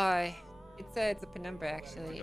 Uh, it's a it's a penumbra actually.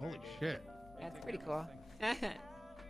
Holy shit. That's pretty cool.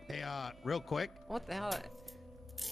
Hey, uh, real quick. what the hell?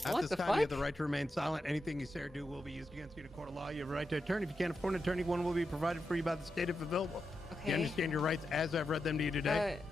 At What this the time, you have the right to remain silent. Anything you say or do will be used against you in a court of law. You have a right to attorney. If you can't afford an attorney, one will be provided for you by the state if available. Okay. You understand your rights as I've read them to you today? Uh,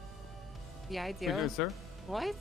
yeah, I do. We sir. What?